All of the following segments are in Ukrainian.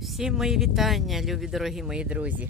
Всім мої вітання, любі дорогі мої друзі.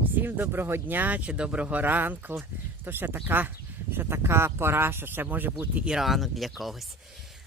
Всім доброго дня чи доброго ранку. То ще така, ще така пора, що ще може бути і ранок для когось.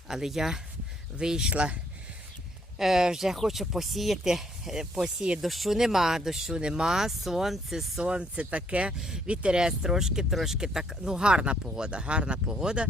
Але я вийшла, е, вже хочу посіяти. е, Посіяти. Дощу нема, дощу нема, сонце, сонце таке, вітерець трошки, трошки так. Ну, гарна погода, гарна погода.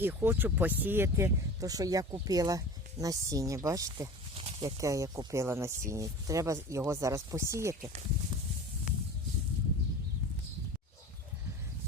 І хочу посіяти те, що я купила насіння. Бачите? Яке я купила насіння. Треба його зараз посіяти.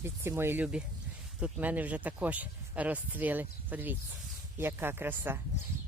Дивіться, мої любі. Тут в мене вже також розцвіли. Подивіться, яка краса.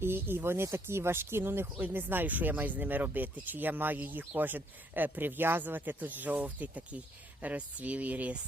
І, і вони такі важкі, ну не, не знаю, що я маю з ними робити. Чи я маю їх кожен е, прив'язувати. Тут жовтий такий розцвів і рис.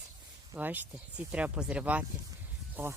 Бачите, ці треба позривати. О,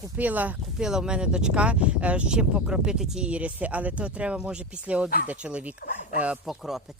купила, купила в мене дочка, е, з чим покропити ті іриси, але то треба, може, після обіду чоловік е, покропить.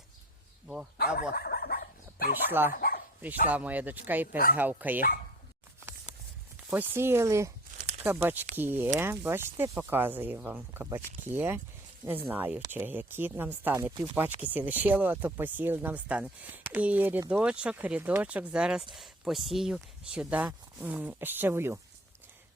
Бо, або прийшла, прийшла моя дочка і пес гавкає. Посіяли кабачки. Бачите, показую вам кабачки. Не знаю, чи які нам стане. Пів пачки сі лишило, а то посіяли нам стане. І рядочок, рядочок зараз посію сюди м, щавлю.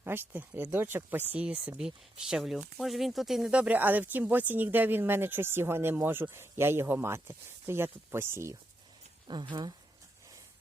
Бачите, рядочок посію собі щавлю. Може він тут і не добре, але в тім боці ніде він в мене щось його не можу, я його мати. То я тут посію. Ага.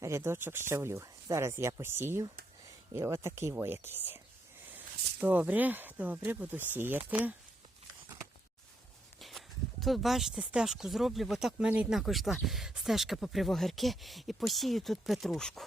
Рядочок щавлю. Зараз я посію. І отакий во якийсь. Добре, добре, буду сіяти. Тут, бачите, стежку зроблю, бо так в мене однаково йшла стежка попри вогірки і посію тут петрушку.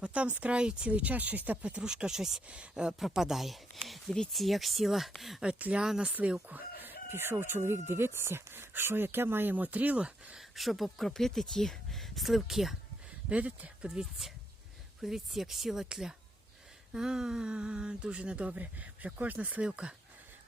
Бо там з краю цілий час щось та петрушка щось е, пропадає. Дивіться, як сіла е, тля на сливку. Пішов чоловік дивитися, що яке має мотріло, щоб обкропити ті сливки. Видите? Подивіться. Подивіться, як сіла тля. А, дуже недобре. Вже кожна сливка,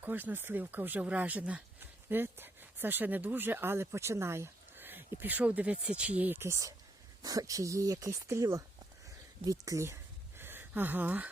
кожна сливка вже вражена. Видите? Це ще не дуже, але починає. І пішов дивитися, чи є якесь, чи є якесь стріло від тлі. Ага.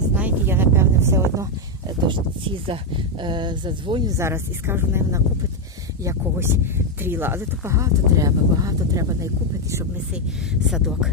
Знаєте, я напевне все одно е, до ці за, е, задзвоню зараз і скажу, не вона купить якогось тріла. Але то багато треба, багато треба не купити, щоб ми цей садок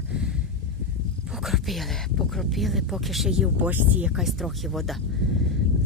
покропили. Покропили, поки ще є в бочці якась трохи вода.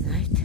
Знаєте,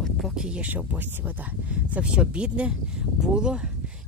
от поки є ще в бочці вода. Це все бідне було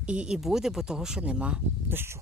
і, і буде, бо того, що нема дощу.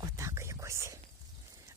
Отак якось.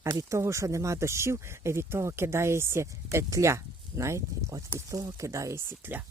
А від того, що нема дощів, від того кидається е, тля. Знаєте, от від того кидається тля.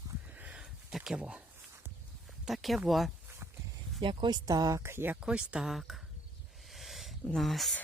Таке во. Таке во. Якось так, якось так. У нас.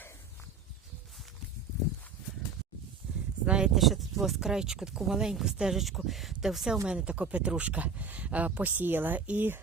Знаєте, що тут ось таку маленьку стежечку, де все у мене така петрушка е, посіяла і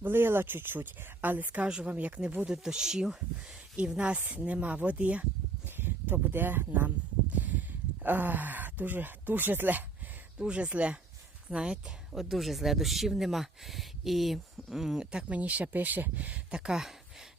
влила чуть-чуть. Але скажу вам, як не буде дощів і в нас нема води, то буде нам а, дуже, дуже зле. Дуже зле. Знаєте, от дуже зле, дощів нема. І м, так мені ще пише така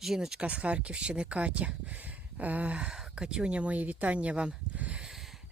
жіночка з Харківщини Катя. Е, Катюня, мої вітання вам.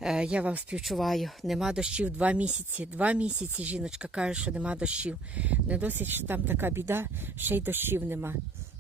Е, Я вам співчуваю. Нема дощів два місяці. Два місяці жіночка каже, що нема дощів. Не досить, що там така біда, ще й дощів нема.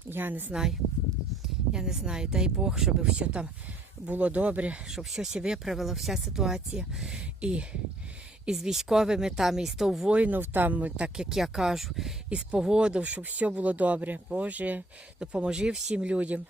Я не знаю. Я не знаю. Дай Бог, щоб все там було добре, щоб все се виправило, вся ситуація. І, і з військовими там, і з того воїнів там, так як я кажу, і з погодою, щоб все було добре. Боже, допоможи всім людям,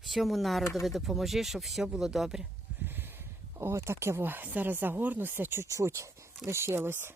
всьому народові допоможи, щоб все було добре. О, таке во. Зараз загорнуся чуть-чуть лишилось.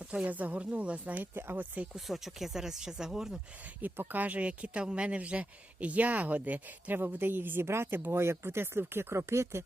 Ото я загорнула, знаєте, а оцей кусочок я зараз ще загорну і покажу, які там в мене вже ягоди. Треба буде їх зібрати, бо як буде сливки кропити,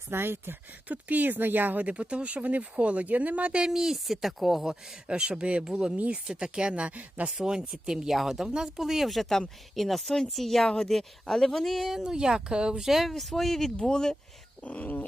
знаєте, тут пізно ягоди, бо того, що вони в холоді. Нема де місця такого, е, щоб було місце таке на, на сонці тим ягодам. У нас були вже там і на сонці ягоди, але вони, ну як, е, вже свої відбули.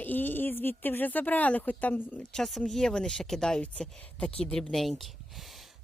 І, і звідти вже забрали, хоч там часом є, вони ще кидаються такі дрібненькі.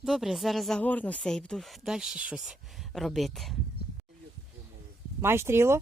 Добре, зараз загорнуся і буду далі щось робити. Маєш стріло?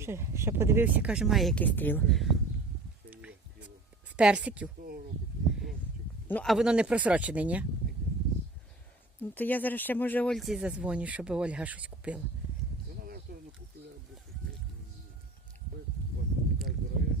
Ще, ще подивився, каже, має якесь стріло. З персиків. Ну, а воно не просрочене, ні? Ну, то я зараз ще може Ользі зазвоню, щоб Ольга щось купила. Вона завтра не купила без копійки. Ой, от, дай дороге.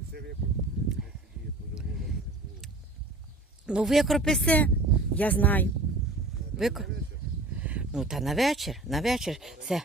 І це випадку не сидіє, буде вода, не було. Ну, викропи я знаю. Вечір, Ну, та на вечір, на вечір. Все,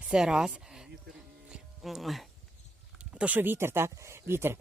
все раз. То що вітер, так? Вітер.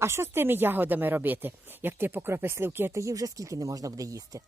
А що з тими ягодами робити? Як ти покропиш сливки, то їх вже скільки не можна буде їсти.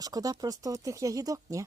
Шкода просто тих ягідок, ні?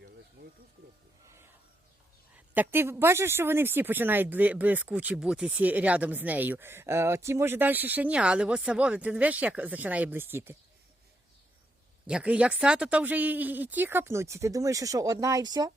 я весною ту скропу. Так ти бачиш, що вони всі починають блискучі бути рядом з нею. Е, ті, може, далі ще ні, але ось саво, ти не бачиш, як починає блистіти? Як, як сато, то вже і, і, і ті хапнуться. Ти думаєш, що, що одна і все?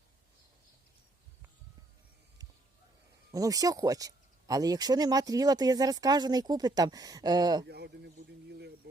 Воно все хоче. Але якщо нема тріла, то я зараз кажу, не купить там. Е, Ягоди не будемо їли, або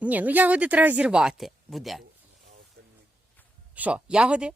ні, ну ягоди треба зірвати буде. Що, ягоди?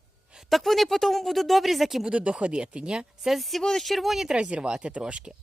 Так вони потім будуть добрі, за ким будуть доходити, ні? Це всього лиш червоні треба зірвати трошки.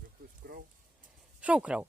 так, це що? Вкрав? Що вкрав?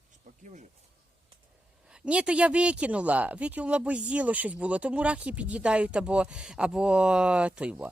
Ні, то я викинула. Викинула, бо з'їло щось було. То мурахи під'їдають або, або той во.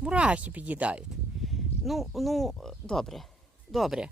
Мурахи під'їдають. Ну, ну, добре, добре.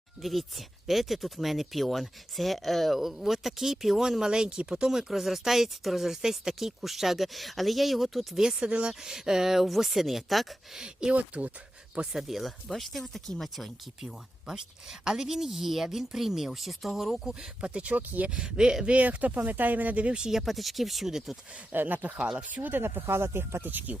Дивіться, бачите, тут в мене піон. Це е, от такий піон маленький. Потім, як розростається, то розростається такий кущак. Але я його тут висадила е, восени, так? І отут посадила. Бачите, отакий мацьонький піон. Бачите? Але він є, він приймився. З того року патичок є. Ви, ви хто пам'ятає, мене дивився, я патички всюди тут е, напихала. Всюди напихала тих патичків.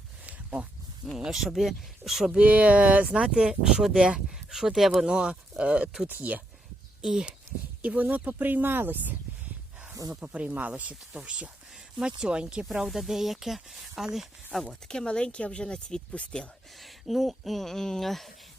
О, щоб, щоб е, знати, що де, що де воно е, тут є. І, і воно поприймалося. Воно поприймалося тут все. Мацьоньке, правда, деяке, але а от таке маленьке я вже на цвіт пустила. Ну,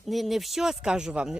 не, не все, скажу вам,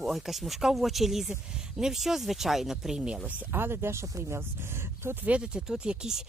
ой, якась мушка в очі лізе. Не все, звичайно, приймалося, але дещо приймалося. Тут, видите, тут якісь,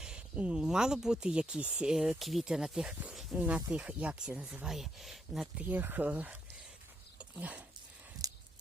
мало бути якісь е, квіти на тих, на тих, як це називає, на тих. Е,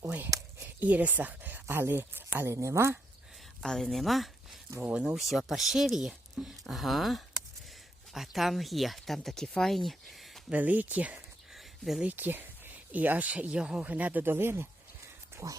ой, ірисах, але, але нема, але нема, бо воно все паршивіє. Ага. А там є, там такі файні, великі, великі, і аж його гне до долини. Ой.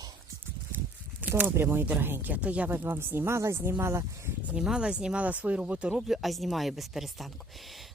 Добре, мої дорогенькі, а то я вам знімала, знімала, знімала, знімала свою роботу роблю, а знімаю без перестанку.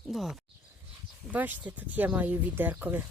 Добре. Бачите, тут я маю відеркове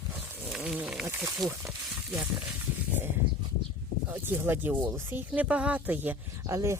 таку, як е, оці гладіолуси. Їх небагато є, але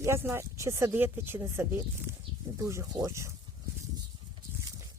я знаю, чи садити, чи не садити. Дуже хочу.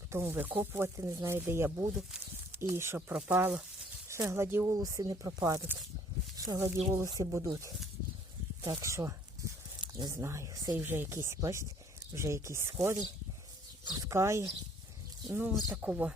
Тому викопувати, не знаю, де я буду. І щоб пропало. Ще гладіолуси не пропадуть. Ще гладіолуси будуть. Так що, не знаю, цей вже якийсь, бачите, вже якісь сходи, пускає. Ну, такого.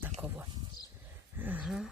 Такого. Ага.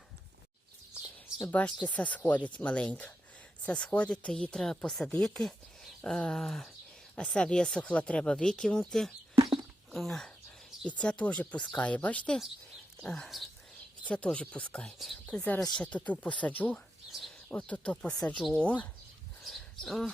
Бачите, це сходить маленька. Це сходить, то її треба посадити. А, а ця висохла, треба викинути. І ця теж пускає, бачите? А, І ця теж пускає. То зараз ще тут посаджу. От тут посаджу. О.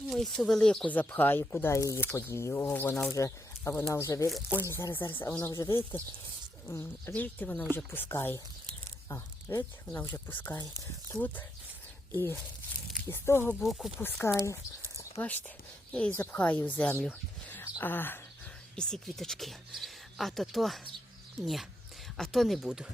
Ну і цю велику запхаю, куди я її подію. О, вона вже, а вона вже Ой, зараз, зараз, а вона вже видите, видите, вона вже пускає. А, видите, вона вже пускає тут і, і з того боку пускає. Бачите, я її запхаю в землю. А і ці квіточки. А то то ні, а то не буду.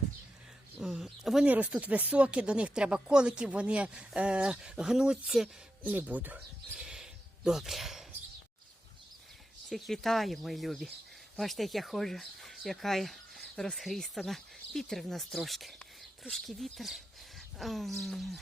Вони ростуть високі, до них треба коликів, вони е, гнуться. Не буду. Добре. Всіх вітаю, мої любі. Бачите, як я ходжу, яка я розхрістана. Вітер в нас трошки. Трошки вітер. Ам,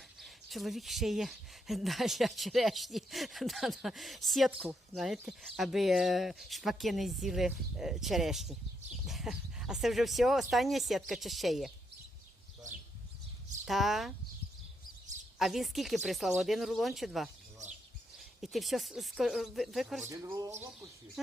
Чоловік ще є далі черешні на, сітку, знаєте, аби е, шпаки не з'їли е, черешні. А це вже все, остання сітка чи ще є? Та. А він скільки прислав? Один рулон чи два? Два. І ти все ви- використав? Один рулон почти.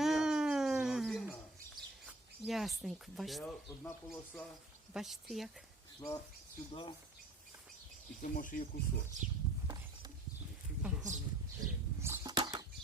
Ясненько, бачите, одна полоса бачите як? йшла сюди, і це може є кусок.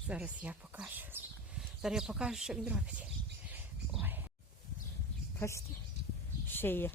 Зараз я покажу. Зараз я покажу, що він робить. Ой. Бачите? Шиє.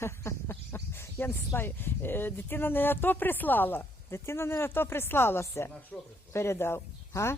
Я не знаю. е, Дитина не на то прислала. Дитина не на то прислалася. На що прийшло? Передав. А?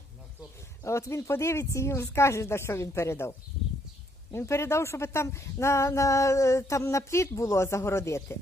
От він подивиться і скаже, на що він передав. Він передав, щоб там на, на, е, там на плід було загородити.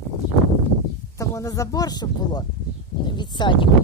Там на забор, щоб було від садіку.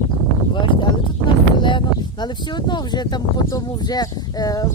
Бачите, але тут у нас зелено. Але все одно вже там по тому вже е,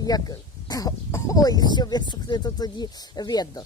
як ой, що висохне, то тоді видно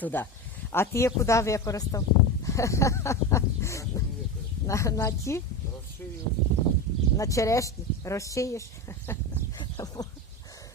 туди. А ти куди використав? На, на ті? Розшию. На черешні розшиєш.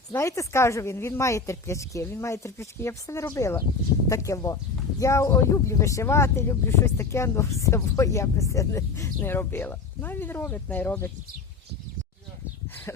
Знаєте, скажу він, він має терплячки, він має терплячки. Я б все не робила таке. Во. Я о, люблю вишивати, люблю щось таке, але все во, я б все не, не робила. Ну, він робить, не робить.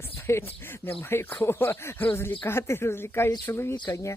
Стоїть, немає кого розлікати, розлікає чоловіка, ні.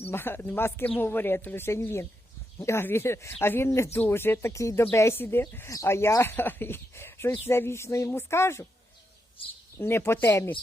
Нема з ким говорити, лише він. А він, а він не дуже такий до бесіди, а я щось все вічно йому скажу. Не по темі.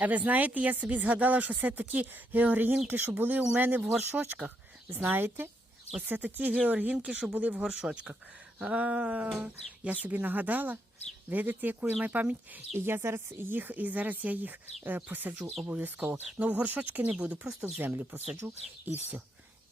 А ви знаєте, я собі згадала, що це такі георгінки, що були у мене в горшочках. Знаєте? Оце такі георгінки, що були в горшочках. А, я собі нагадала, видите, яку я маю пам'ять. І я зараз їх, і зараз я їх е, посаджу обов'язково. Ну, в горшочки не буду, просто в землю посаджу і все.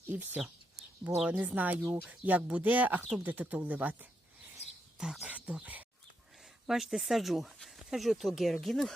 І все. Бо не знаю, як буде, а хто буде то вливати. Так, добре. Бачите, саджу. Саджу ту георгіну.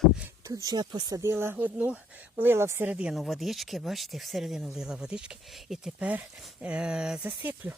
Тут вже я посадила одну, влила всередину водички, бачите, всередину влила водички. І тепер е- засиплю.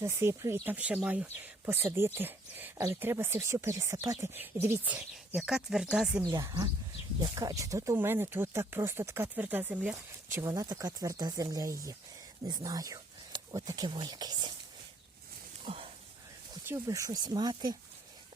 Засиплю і там ще маю посадити. Але треба це все пересапати. І дивіться, яка тверда земля. А? Яка, чи то в мене тут так просто така тверда земля, чи вона така тверда земля і є. Не знаю. Отаке во якесь. Хотів би щось мати.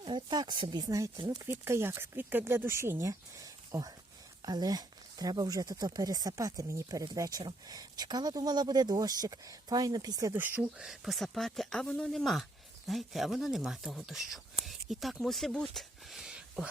Е, Так собі, знаєте, ну квітка як? Квітка для душі? О, але треба вже тут пересапати мені перед вечором. Чекала, думала, буде дощик. Файно після дощу посапати, а воно нема. Знаєте, а воно нема того дощу. І так мусить бути. О,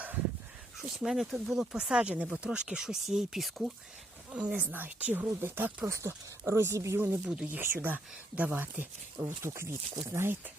щось в мене тут було посаджене, бо трошки щось є і піску. Не знаю, ті груди так просто розіб'ю, не буду їх сюди давати в ту квітку, знаєте.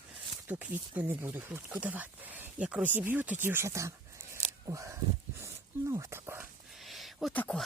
Ту квітку не буду грудку давати. Як розіб'ю, тоді вже там. О, ну отако. Отако.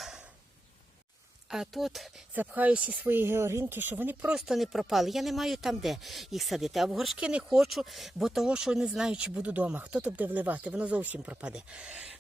А тут запхаю всі свої георгінки, що вони просто не пропали. Я не маю там де їх садити. А в горшки не хочу, бо того, що не знаю, чи буду вдома. Хто тут буде вливати, воно зовсім пропаде.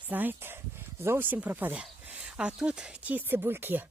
Знаєте, зовсім пропаде. А тут ті цибульки.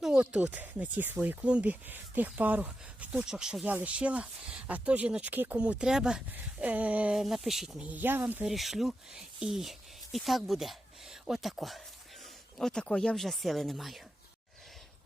Ну, отут, на цій своїй клумбі, тих пару штучок, що я лишила. А то, жіночки, кому треба, е, напишіть мені. Я вам перешлю і, і так буде. Отако. Отако, я вже сили не маю.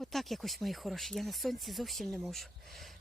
Отак якось мої хороші. Я на сонці зовсім не можу.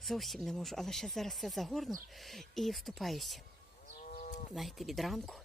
Зовсім не можу. Але ще зараз все загорну і вступаюся. Знаєте, від ранку.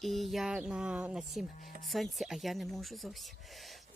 І я на, на цім сонці, а я не можу зовсім.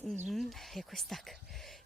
Угу, якось так.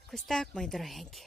Якось так, мої дорогенькі.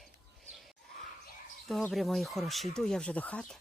Добре, мої хороші, йду я вже до хати.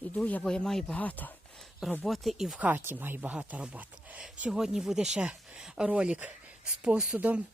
Йду я, бо я маю багато роботи і в хаті маю багато роботи. Сьогодні буде ще ролик з посудом.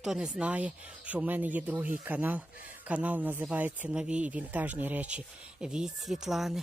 Хто не знає, що в мене є другий канал. Канал називається Нові і вінтажні речі від Світлани.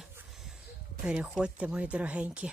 Переходьте, мої дорогенькі.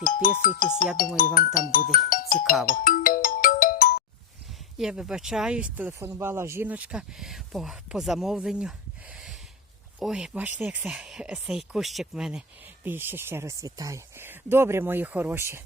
Підписуйтесь, я думаю, вам там буде цікаво. Я вибачаюсь, телефонувала жіночка по, по замовленню. Ой, бачите, як це, цей кущик в мене більше ще розцвітає. Добре, мої хороші.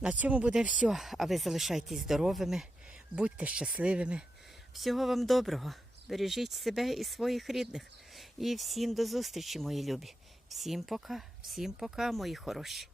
На цьому буде все. А ви залишайтесь здоровими, будьте щасливими. Всього вам доброго. Бережіть себе і своїх рідних. І всім до зустрічі, мої любі. Всім пока, всім пока, мої хороші.